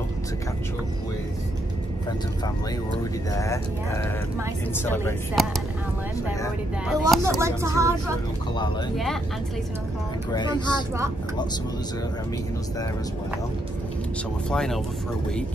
Orlando to catch up with friends and family who are already there Yeah. um, My in sister celebration. Lisa and Alan, So, they're yeah. already there. The They- one that went to Hard Rock. and Uncle Alan. Yeah, Auntie Lisa and Uncle Alan. Grace. From Hard Rock. And lots of others are, are meeting us there as well. So we're flying over for a week.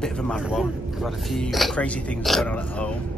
Bit of a mad one. We've had a few crazy things going on at home.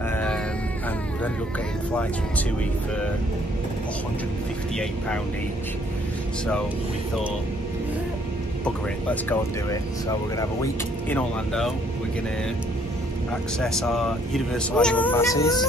Um, and we've ended up getting flights with TUI for £158 each. So we thought, bugger it, let's go and do it. So we're going to have a week in Orlando. We're going to access our Universal annual passes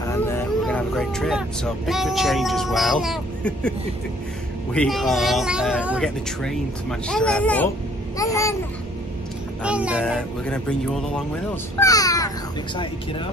and uh, we're going to have a great trip. So big for change as well. we are uh, we're getting the train to Manchester Airport and uh, we're going to bring you all along with us. Excited, you excited, kiddo?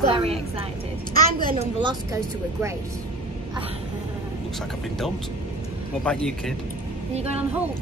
Very excited. I'm going on VelociCoaster with Grace. Looks like I've been dumped. What about you, kid? Are you going on Hulk?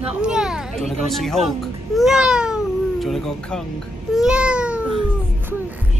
Not Hulk. No. Are Do you want to go see Hulk? Kong? No! Do you want to go on Kong? No!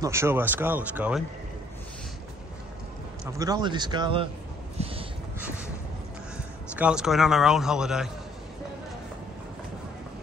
Not sure where Scarlett's going. Have a good holiday, Scarlett. Scarlett's going on her own holiday.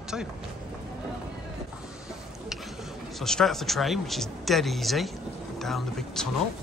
Too. So straight off the train, which is dead easy, down the big tunnel,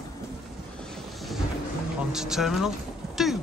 onto Terminal 2.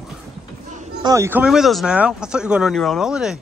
Oh, you're coming with us now? I thought you were going on your own holiday.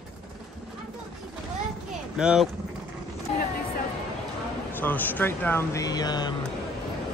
No. So straight down the um,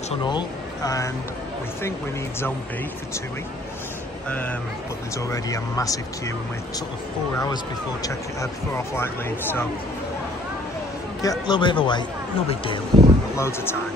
tunnel, and we think we need Zone B for TUI. Um, but there's already a massive queue, and we're sort of four hours before check uh, before our flight leaves. So yeah, a little bit of a wait, no big deal. Loads of time.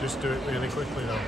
Just do it really quickly though,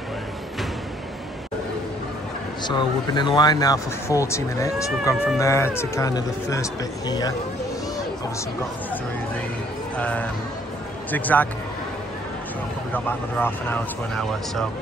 please. So we've been in line now for 40 minutes. We've gone from there to kind of the first bit here. Obviously we've got um, zigzag. So we've probably got about another half an hour to an hour. So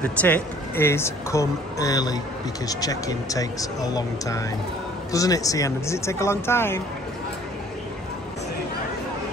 the tip is come early because check-in takes a long time. Doesn't it, Sienna? Does it take a long time?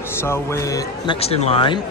So we're next in line.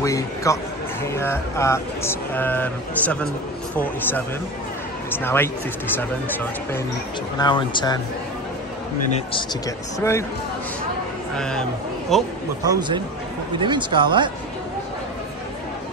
We got here at um, 7.47. It's now 8.57, so it's been an hour and 10 minutes to get through. Um, oh, we're posing. What are we doing, Scarlett?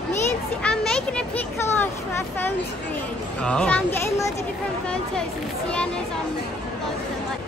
Nancy, I'm making a pic collage for my phone screen. Oh. So I'm getting loads of different photos and Sienna's on loads of them. Like,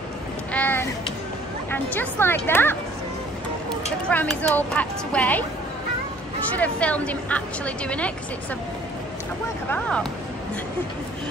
And, and just like that, the pram is all packed away. I should have filmed him actually doing it because it's a, a work of art.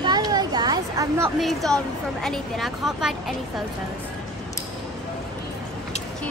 by the way, guys, I've not moved on from anything. I can't find any photos.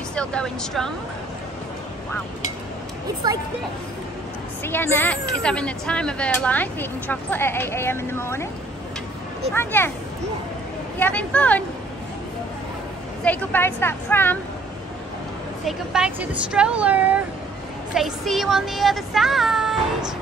Queue still going strong. Wow. It's like this. Sienna is having the time of her life eating chocolate at 8 a.m. in the morning. It- Aren't you? You having fun? Say goodbye to that pram. Say goodbye to the stroller. Say see you on the other side.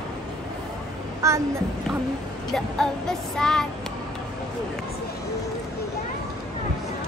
On the, on the other side.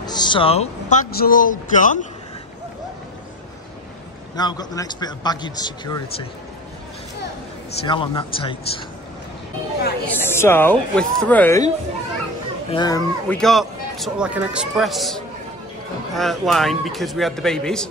So, bags are all gone. Now I've got the next bit of baggage security. See how long that takes. So, we're through. Um, we got sort of like an express uh, line because we had the babies.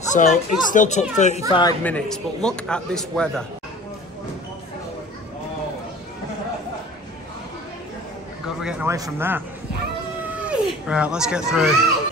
So, it still took 35 minutes, but look at this weather. God, we're getting away from that. Right, let's get through.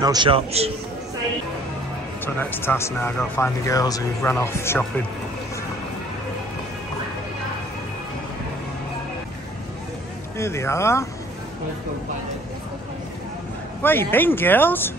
No shops. to the next task now. I've got to find the girls who've run off shopping. Here they are. Where you been, girls?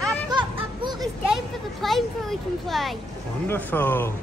I've got, I've bought this game for the plane so we can play. Wonderful.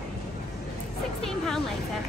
£16 later.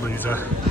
Loser.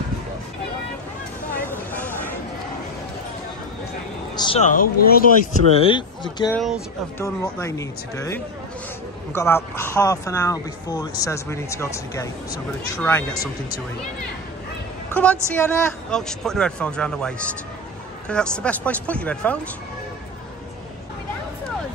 So, we're all the way through. The girls have done what they need to do. We've got about half an hour before it says we need to go to the gate. So I'm going to try and get something to eat. Come on, Sienna. Oh, she's putting her headphones around the waist. Because that's the best place to put your headphones. Without us.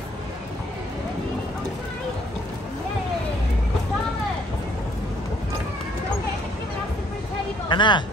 Anna,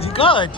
is it good?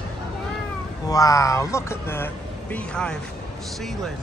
Wow, look at the beehive ceiling.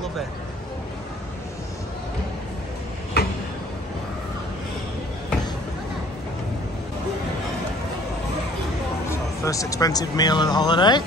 Love it. First expensive meal of the holiday.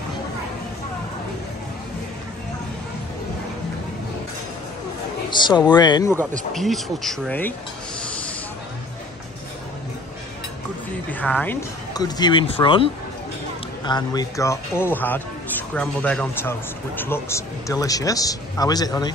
So we're in, we've got this beautiful tree. Good view behind, good view in front. And we've got all had scrambled egg on toast, which looks delicious. How is it, honey?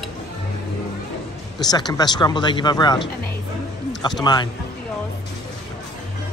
The second best scrambled egg you've ever had? Amazing. After mine. After yours.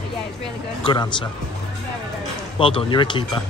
But yeah, it's really good. Good answer. Very, very good. Well done, you're a keeper.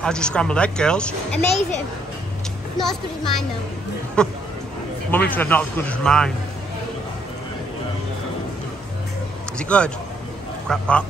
How's your scrambled egg, girls? Amazing. Not as good as mine though. Mummy said not as good as mine. Is it good? Crap pot.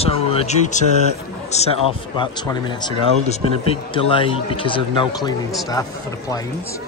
So we due to set off about 20 minutes ago. There's been a big delay because of no cleaning staff for the planes.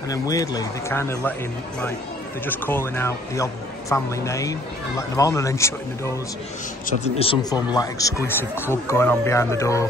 And then weirdly, they're kind of letting, like, they're just calling out the odd family name and letting them on and then shutting the doors. So I think there's some form of like exclusive club going on behind the door.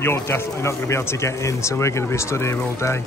You're definitely not going to be able to get in, so we're going to be stood here all day.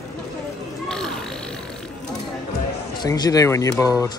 Things you do when you're bored.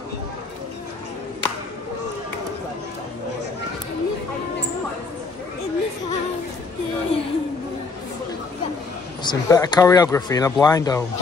Some better choreography in a blind home. So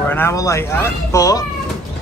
we're an hour later, but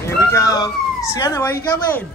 here we go. Sienna, where are you going?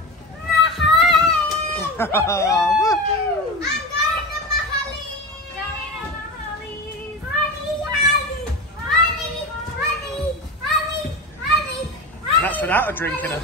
Woohoo. That's without a drink in it.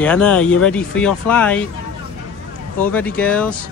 Sienna, are you ready for your flight? All ready, girls?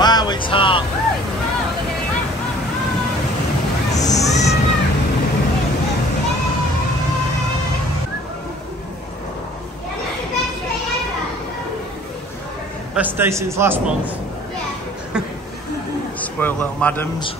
Wow, it's hot. Best day since last month. Spoiled little madams.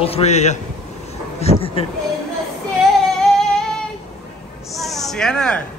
All three of you. Sienna!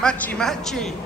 Matchy matchy!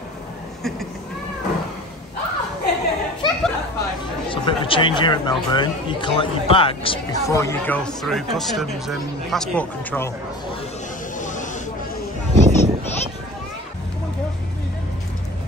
A bit of a change here at Melbourne. You collect your bags before you go through customs and passport control.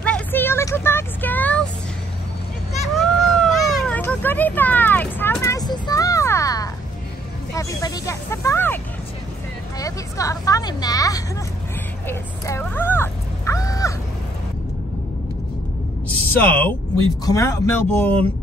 Let's see your little bags, girls. Ooh, little goodie bags. How nice is that? Everybody gets a bag. I hope it's got a fan in there. it's so hot. Ah! So, we've come out of Melbourne Airport,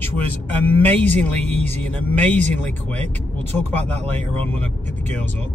which was amazingly easy and amazingly quick. We'll talk about that later on when I pick the girls up.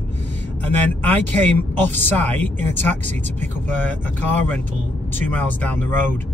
And then I came off site in a taxi to pick up a, a car rental two miles down the road.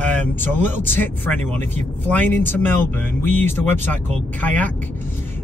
Um, so, a little tip for anyone if you're flying into Melbourne, we used a website called Kayak,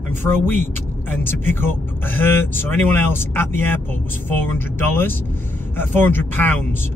and for a week, and to pick up a Hertz or anyone else at the airport was $400, uh, 400 pounds.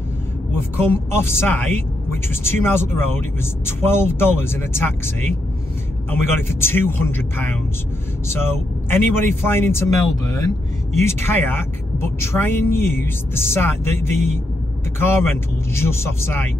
We've come off site, which was two miles up the road. It was $12 in a taxi, and we got it for £200. So, anybody flying into Melbourne, use kayak, but try and use the site, the, the, the car rental just off site.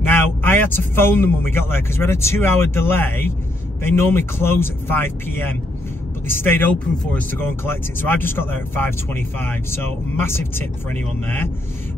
Now, I had to phone them when we got there because we had a two hour delay. They normally close at 5 pm but they stayed open for us to go and collect it. So I've just got there at 5.25. So massive tip for anyone there.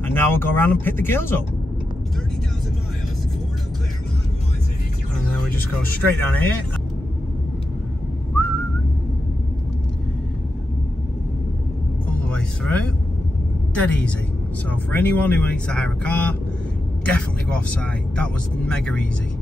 And now I'll go around and pick the girls up. Just go straight down here. All the way through. Dead easy. So for anyone who needs to hire a car, definitely go off site. That was mega easy.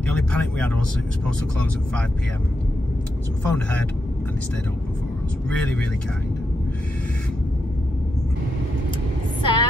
The only panic we had was it was supposed to close at 5 pm. So we phoned ahead and they stayed open for us. Really, really kind.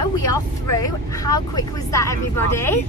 So we are through. How quick was that, everybody?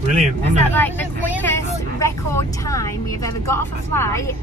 Brilliant, Is wasn't that like the quickest record time we've ever got off a flight,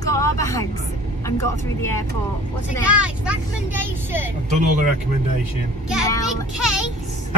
got our bags, and got through the airport, So wasn't it? guys, recommendation. I've done all the recommendation. Get Now- a big case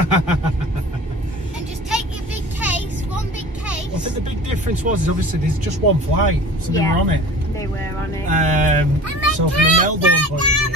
and just take your big case, one big case. I case. think the big difference was is obviously there's just one flight, so they Yeah. were on it. They were on it. Um, so from a Melbourne point of view,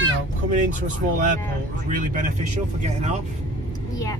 you know, coming into a small airport was really beneficial for getting off. yeah.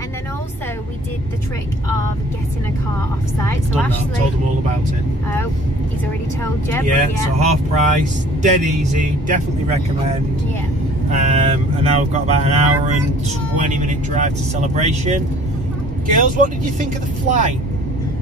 And then also we did the trick of getting a car off site. So Done that, Ashley, told them all about it. oh, he's already told you. Yeah, yeah. so half price, dead easy, definitely recommend. yeah. Um, and now we've got about an hour and 20 minute drive to Celebration. Girls, what did you think of the flight?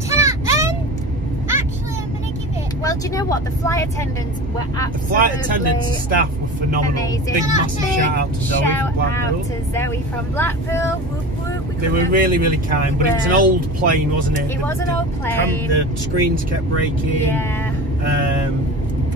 Ten, um, actually, I'm gonna give it. Well, do you know what? The flight attendants were absolutely The flight attendants and staff were phenomenal. amazing. Big massive Big shout out to Zoe from Blackpool. out to Zoe from Blackpool. Whoop, whoop. We They were really, really kind, but it was an old plane, wasn't it? It The- was an old plane. the screens kept breaking. Yeah. Um,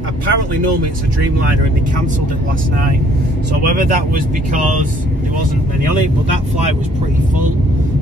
apparently, normally it's a Dreamliner, and they cancelled it last night. So whether that was because there wasn't many on it, but that flight was pretty full.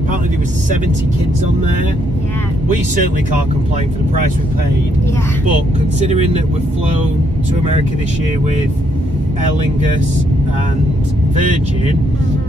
Apparently, there was 70 kids on there. Yeah. We certainly can't complain for the price we paid. Yeah. But considering that we've flown to America this year with Aer Lingus and Virgin,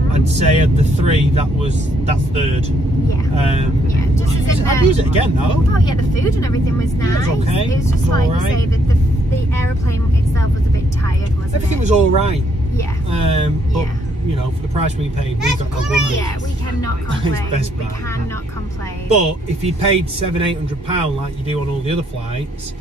Mm-hmm. I'd say of the three, that was that third. Yeah. Um, Yeah. Just as in I'd the- use it again though. Oh yeah, the food and everything was nice. It was okay. It was just It's like alright. you say that the the aeroplane itself was a bit tired, wasn't Everything it? was all right. Yeah. Um, but Yeah. You know, for the price we paid, we got no grumbles. Yeah, we cannot complain. best we cannot complain. But if you paid seven, eight hundred pound like you do on all the other flights,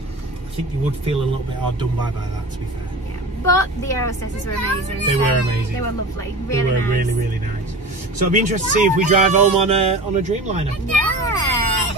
I think you would feel a little bit hard done by by that. To be fair, Yeah. But the air hostesses were amazing. They so were amazing. They were lovely. Really they Really were nice. really, really nice. So it'd be interesting to see if we drive home on a on a Dreamliner. Yeah.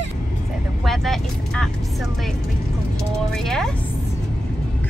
So the weather is absolutely glorious.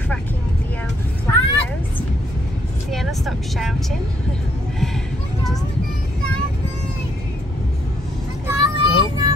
Cracking the old flappers. Sienna, stop shouting.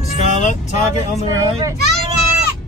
Scarlett, target on the right.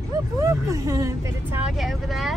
Whoop, whoop. Bit of target over there.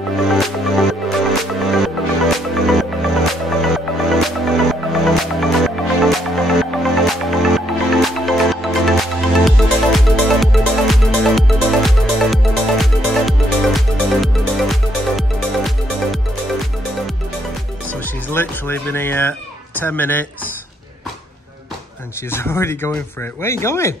She's already going for it. Where are you going?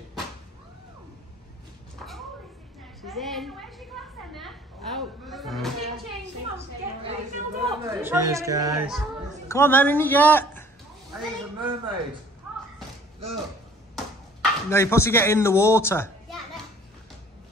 She's in. Oh. Cheers, guys. Come on, then, in it yet? Hey, the mermaid. Look. No, you're supposed to get in the water. Yeah, no.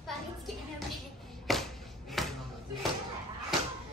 But I need to get in over.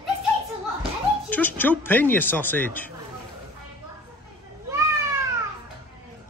This takes a lot of energy. Just jump in, you sausage. Yeah.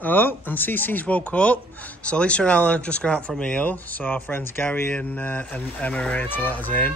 Oh, and Cece's woke up. So Lisa and Alan have just gone out for a meal. So our friends Gary and uh, and Emma are here to let us in.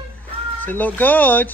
Does it look good?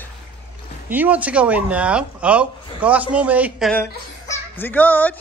You want to go in now? Oh, go ask mummy. Is it good?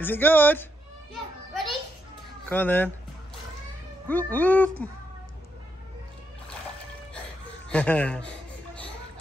Is it good? Yeah. Ready? Go on then. Whoop whoop.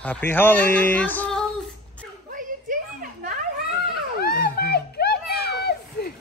Happy hollies. What are you doing at my house? Oh my goodness!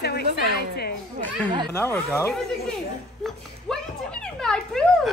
So exciting. An hour ago. What are you doing in my pool?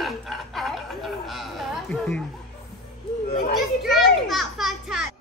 We've just drowned about five times.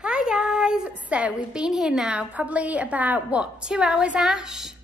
Hi guys. So we've been here now probably about what, two hours, Ash?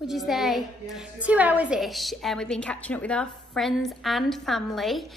Would you say? Two hours ish, and we've been catching up with our friends and family.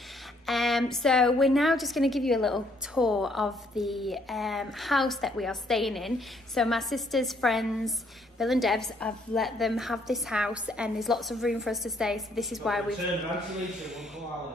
Um, so we're now just going to give you a little tour of the um, house that we are staying in. So my sister's friends, Bill and Debs, have let them have this house, and there's lots of room for us to stay. So this is why we've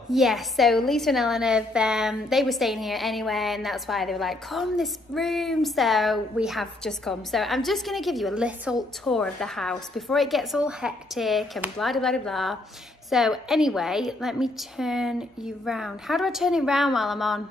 Yes, so Lisa and Ellen have, um, they were staying here anyway, and that's why they were like, come this room. So we have just come. So I'm just going to give you a little tour of the house before it gets all hectic and blah, blah, blah, blah. So anyway, let me turn you round. How do I turn it round while I'm on?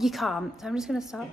You can't, so I'm just going to stop.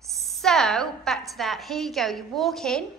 So back to that. Here you go. You walk in.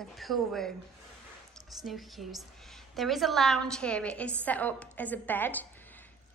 A pool room snooker cues. There is a lounge here. It is set up as a bed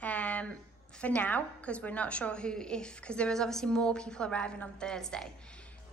um, for now because we're not sure who, if, because there is obviously more people arriving on Thursday.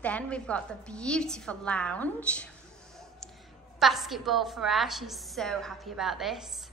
Then we've got the beautiful lounge. Basketball for Ash. She's so happy about this.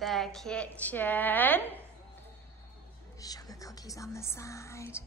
The kitchen. Sugar cookies on the side.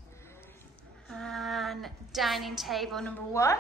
And dining table number one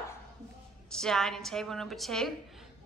dining table number two,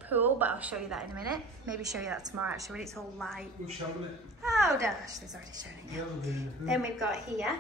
pool, but I'll show you that in a minute. Maybe show you that tomorrow actually when it's all light. Who's showing it? Oh, Dash, there's already shown it. Then we've got here,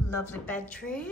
lovely bedroom.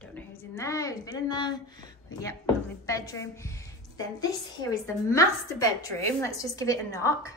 Don't know who's in there, who's been in there, but yep, lovely bedroom. Then this here is the master bedroom. Let's just give it a knock.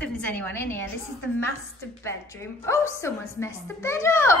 Think there's anyone in here. This is the master bedroom. Oh, someone's messed the bed up. oh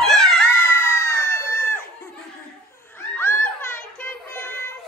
my goodness.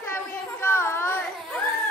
So we've got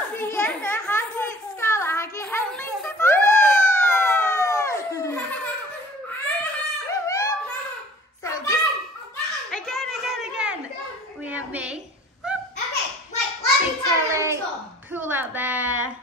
Sienna, Hackett, Scarlett, Hackett, and Lisa Bowler. So this, again, again, again. We have me. Okay, wait, let Big me tell you telly, a song. pool out there,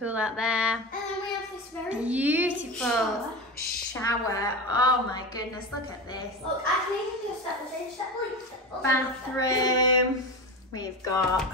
pool out there. And then we have this very Beautiful shower. Oh my goodness, look at this. Look, I can even just set the dish, set the set the- Bathroom. We've got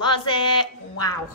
closet. Wow.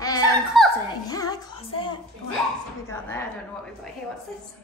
And closet? Yeah, closet. What else have we got there? I don't know what we've got here. What's this?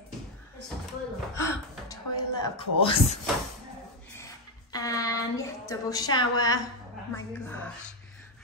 It's a toilet. Toilet, of course. And yeah, double shower. Oh my gosh.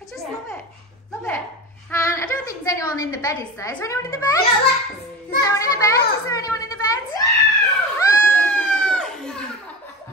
I just love it. Love it. And I don't think there's anyone in the bed, is there? Is there anyone in the bed? Yeah, let's, Is there anyone in the bed? Is there anyone in the bed? Ah!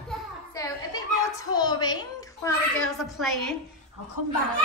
So a bit more touring while the girls are playing. I'll come back.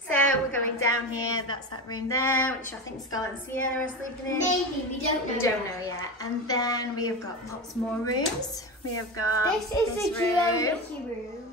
So we're going down here. That's that room there, which I think Scarlett and Sierra are sleeping in. Maybe, we don't know. We don't know yet. And then we have got lots more rooms. We have got This is the Duo room. Mickey room.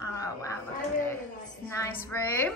Oh wow, look at this. Nice room.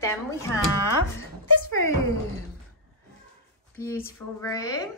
Then we have this room. Beautiful room.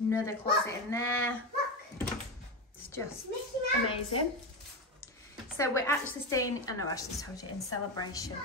Another closet in there. Look, It's just amazing. So we're actually staying, I oh know I should told you, in celebration.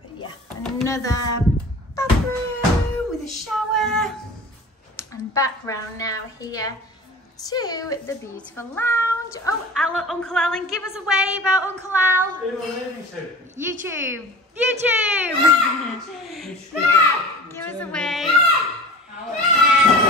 But yeah, another bathroom with a shower and background now here to the beautiful lounge. Oh, Al Uncle Alan, give us a wave out, Uncle Al. YouTube. YouTube. give us a wave.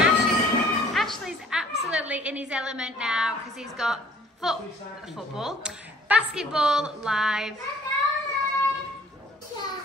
Ashley's, Ashley's absolutely in his element now because he's got foot, football, basketball live.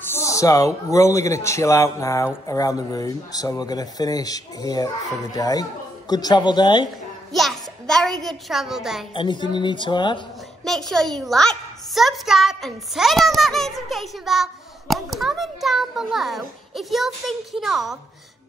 So we're only going to chill out now around the room. So we're going to finish here for the day. Good travel day. Yes, very good travel day. Anything you need to add? Make sure you like, subscribe, and turn on that notification bell. And comment down below if you're thinking of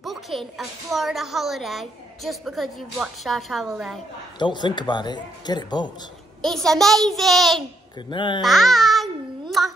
booking a Florida holiday just because you've watched our travel day. Don't think about it. Get it booked. It's amazing. Good night. Bye.